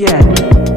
Yeah.